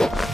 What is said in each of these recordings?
you.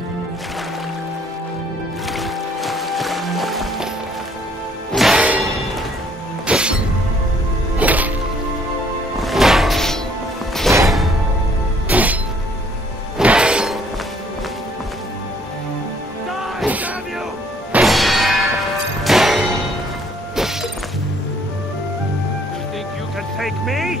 Take me?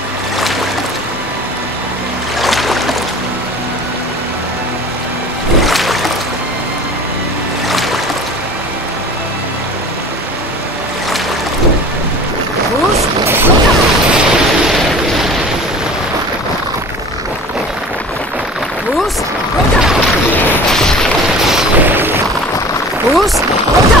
Bus, roda!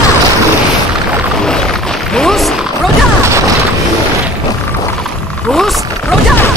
Bus, roda!